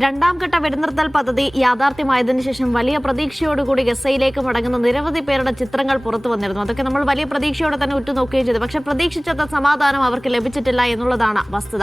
രണ്ടാം ഘട്ട വെടിനിർത്തൽ പദ്ധതി യാഥാർത്ഥ്യമായതിനു ശേഷം വലിയ പ്രതീക്ഷയോടുകൂടി ഗസയിലേക്ക് മടങ്ങുന്ന നിരവധി പേരുടെ ചിത്രങ്ങൾ പുറത്തു വന്നിരുന്നു. അതൊക്കെ നമ്മൾ വലിയ പ്രതീക്ഷയോടെ തന്നെ ഉറ്റുനോക്കുകയും ചെയ്തു. പക്ഷെ പ്രതീക്ഷിച്ചത്ര സമാധാനം അവർക്ക് ലഭിച്ചിട്ടില്ല എന്നുള്ളതാണ് വസ്തുത.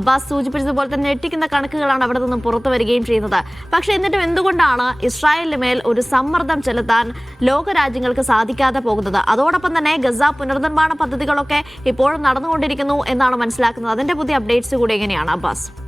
അബ്ബാസ് സൂചിപ്പിച്ചതുപോലെ തന്നെ ഞെട്ടിക്കുന്ന കണക്കുകളാണ് അവിടെ നിന്നും പുറത്തു വരികയും ചെയ്യുന്നത്. പക്ഷെ എന്നിട്ടും എന്തുകൊണ്ടാണ് ഇസ്രായേലിന് മേൽ ഒരു സമ്മർദ്ദം ചെലുത്താൻ ലോകരാജ്യങ്ങൾക്ക് സാധിക്കാതെ പോകുന്നത്? അതോടൊപ്പം തന്നെ ഗസ പുനർനിർമ്മാണ പദ്ധതികളൊക്കെ ഇപ്പോഴും നടന്നുകൊണ്ടിരിക്കുന്നു എന്നാണ് മനസ്സിലാക്കുന്നത്. അതിന്റെ പുതിയ അപ്ഡേറ്റ്സ് കൂടി എങ്ങനെയാണ് അബ്ബാസ്?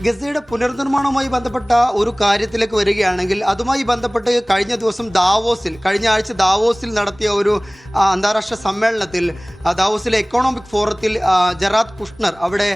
ഗസയുടെ പുനർനിർമ്മാണവുമായി ബന്ധപ്പെട്ട ഒരു കാര്യത്തിലേക്ക് വരികയാണെങ്കിൽ അതുമായി ബന്ധപ്പെട്ട് കഴിഞ്ഞ ദിവസം ദാവോസിൽ കഴിഞ്ഞ ആഴ്ച ദാവോസിൽ നടത്തിയ ഒരു അന്താരാഷ്ട്ര സമ്മേളനത്തിൽ ദാവോസിലെ എക്കണോമിക് ഫോറത്തിൽ ജറാത്ത് കുഷ്ണർ അവിടെ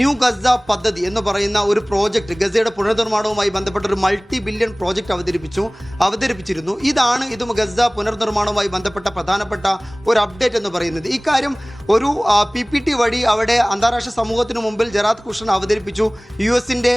ന്യൂ ഗസ പദ്ധതി എന്ന് പറയുന്ന ഒരു പ്രോജക്റ്റ് ഗസയുടെ പുനർനിർമ്മാണവുമായി ബന്ധപ്പെട്ട ഒരു മൾട്ടി ബില്യൺ പ്രോജക്റ്റ് അവതരിപ്പിച്ചു അവതരിപ്പിച്ചിരുന്നു. ഇതാണ് ഇതും ഗസ പുനർനിർമ്മാണവുമായി ബന്ധപ്പെട്ട പ്രധാനപ്പെട്ട ഒരു അപ്ഡേറ്റ് എന്ന് പറയുന്നത്. ഇക്കാര്യം ഒരു പി പി ടി വഴി അവിടെ അന്താരാഷ്ട്ര സമൂഹത്തിന് മുമ്പിൽ ജറാദ് കൃഷ്ണൻ അവതരിപ്പിച്ചു. യു എസിന്റെ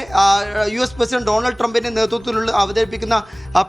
യു എസ് പ്രസിഡന്റ് ഡൊണാൾഡ് ട്രംപിന്റെ നേതൃത്വത്തിലുള്ള അവതരിപ്പിക്കുന്ന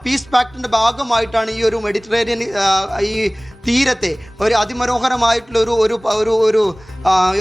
പീസ് പാക്ടിന്റെ ഭാഗമായിട്ടാണ് ഈ ഒരു മെഡിറ്ററേനിയൻ ഈ തീരത്തെ ഒരു അതിമനോഹരമായിട്ടുള്ള ഒരു ഒരു ഒരു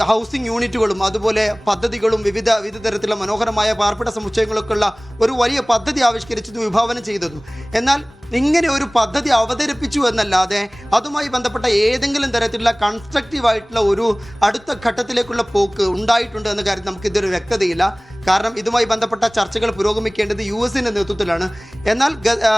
ഹൗസിംഗ് യൂണിറ്റുകളും അതുപോലെ പദ്ധതികളും വിവിധ വിവിധ തരത്തിലുള്ള മനോഹരമായ പാർപ്പിട സമുച്ചയങ്ങളൊക്കെ ഉള്ള ഒരു വലിയ പദ്ധതി ആവിഷ്കരിച്ചതും വിഭാവനം ചെയ്തതും. എന്നാൽ ഇങ്ങനെ ഒരു പദ്ധതി അവതരിപ്പിച്ചു എന്നല്ലാതെ അതുമായി ബന്ധപ്പെട്ട ഏതെങ്കിലും തരത്തിലുള്ള കൺസ്ട്രക്റ്റീവായിട്ടുള്ള ഒരു അടുത്ത ഘട്ടത്തിലേക്കുള്ള പോക്ക് ഉണ്ടായിട്ടുണ്ട് എന്ന കാര്യം നമുക്ക് ഇതൊരു വ്യക്തതയില്ല. കാരണം ഇതുമായി ബന്ധപ്പെട്ട ചർച്ചകൾ പുരോഗമിക്കേണ്ടത് യു എസിന്റെ നേതൃത്വത്തിലാണ്. എന്നാൽ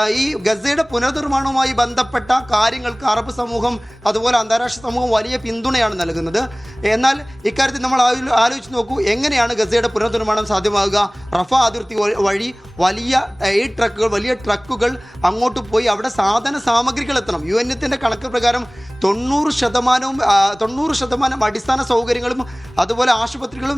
ഈ ഗസയുടെ പുനർനിർമ്മാണവുമായി ബന്ധപ്പെട്ട കാര്യങ്ങൾക്ക് അറബ് സമൂഹം അതുപോലെ അന്താരാഷ്ട്ര സമൂഹം വലിയ പിന്തുണയാണ് നൽകുന്നത്. എന്നാൽ ഇക്കാര്യത്തിൽ നമ്മൾ ആലോ- ആലോചിച്ച് നോക്കൂ എങ്ങനെയാണ് ഗസയുടെ പുനർനിർമ്മാണം സാധ്യമാകുക? റഫ അതിർത്തി വഴി വലിയ എയ്ഡ് ട്രക്കുകൾ വലിയ ട്രക്കുകൾ അങ്ങോട്ട് പോയി അവിടെ സാധന സാമഗ്രികൾ എത്തണം. യു എൻ കണക്ക് പ്രകാരം തൊണ്ണൂറ് ശതമാനവും തൊണ്ണൂറ് ശതമാനം അടിസ്ഥാന സൗകര്യങ്ങളും അതുപോലെ ആശുപത്രികളും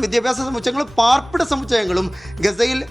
വിദ്യാഭ്യാസ സമുച്ചയങ്ങളും പാർപ്പിട സമുച്ചയങ്ങളും ഗസയിൽ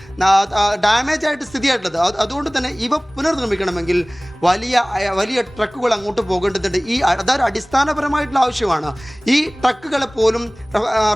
ഡാമേജ് ആയിട്ട് സ്ഥിതിയായിട്ടുള്ളത്. അത് അതുകൊണ്ട് തന്നെ ഇവ പുനർനിർമ്മിക്കണമെങ്കിൽ വലിയ വലിയ ട്രക്കുകൾ അങ്ങോട്ട് പോകേണ്ടതുണ്ട്. ഈ അതൊരു അടിസ്ഥാനപരമായിട്ടുള്ള ആവശ്യമാണ്. ഈ ട്രക്കുകളെ പോലും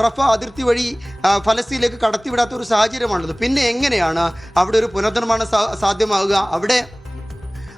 റഫ- അതിർത്തി വഴി ഫലസ്തീനിലേക്ക് കടത്തിവിടാത്ത ഒരു സാഹചര്യമാണുള്ളത്. പിന്നെ എങ്ങനെയാണ് അവിടെ ഒരു പുനർനിർമ്മാണം സാധ്യമാകുക അവിടെ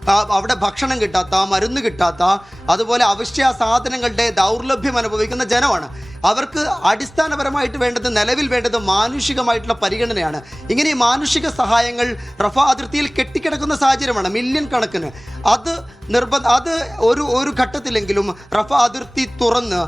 അവിടെ ഭക്ഷണം കിട്ടാത്ത മരുന്ന് കിട്ടാത്ത അതുപോലെ അവശ്യ സാധനങ്ങളുടെ ദൗർലഭ്യം അനുഭവിക്കുന്ന ജനമാണ്. അവർക്ക് അടിസ്ഥാനപരമായിട്ട് വേണ്ടത് നിലവിൽ വേണ്ടത് മാനുഷികമായിട്ടുള്ള പരിഗണനയാണ്. ഇങ്ങനെ മാനുഷിക സഹായങ്ങൾ റഫ അതിർത്തിയിൽ കെട്ടിക്കിടക്കുന്ന സാഹചര്യമാണ് മില്യൺ കണക്കിന്. അത് നിർബന്ധ അത് ഒരു ഒരു ഘട്ടത്തിലെങ്കിലും റഫ അതിർത്തി തുറന്ന്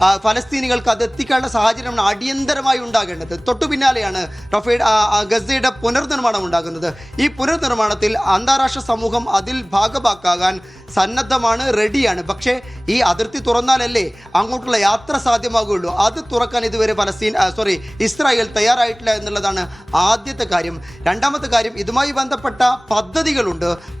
ഫലസ്തീനികൾക്ക് അത് എത്തിക്കാനുള്ള സാഹചര്യമാണ് അടിയന്തരമായി ഉണ്ടാകേണ്ടത്. തൊട്ടു പിന്നാലെയാണ് റഫയുടെ ഗസയുടെ പുനർനിർമ്മാണം ഉണ്ടാകുന്നത്. ഈ പുനർനിർമ്മാണത്തിൽ അന്താരാഷ്ട്ര സമൂഹം അതിൽ ഭാഗഭാക്കാകാൻ സന്നദ്ധമാണ് റെഡിയാണ്. പക്ഷേ ഈ അതിർത്തി തുറന്നാലല്ലേ അങ്ങോട്ടുള്ള യാത്ര സാധ്യമാകുള്ളൂ. അത് തുറക്കാൻ ഇതുവരെ ഫലസ്തീൻ സോറി ഇസ്രായേൽ തയ്യാറായിട്ടില്ല എന്നുള്ളതാണ് ആദ്യത്തെ കാര്യം. രണ്ടാമത്തെ കാര്യം ഇതുമായി ബന്ധപ്പെട്ട പദ്ധതികളുണ്ട്.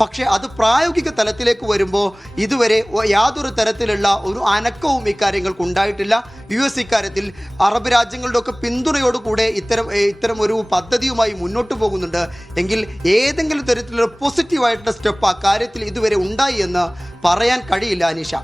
പക്ഷേ അത് പ്രായോഗിക തലത്തിലേക്ക് വരുമ്പോൾ ഇതുവരെ യാതൊരു തരത്തിലുള്ള ഒരു അനക്കവും ഇക്കാര്യങ്ങൾക്ക് ഉണ്ടായിട്ടില്ല. യു എസ് ഇക്കാര്യത്തിൽ അറബ് രാജ്യങ്ങളുടെ ഒക്കെ പിന്തുണയോടുകൂടെ ഇത്തരം ഇത്തരം ഒരു പദ്ധതിയുമായി മുന്നോട്ട് പോകുന്നുണ്ട്. എങ്കിൽ ഏതെങ്കിലും തരത്തിലുള്ള പോസിറ്റീവായിട്ടുള്ള സ്റ്റെപ്പ് ആ കാര്യത്തിൽ ഇതുവരെ ഉണ്ടായി എന്ന് പറയാൻ കഴിയില്ല അനീഷ.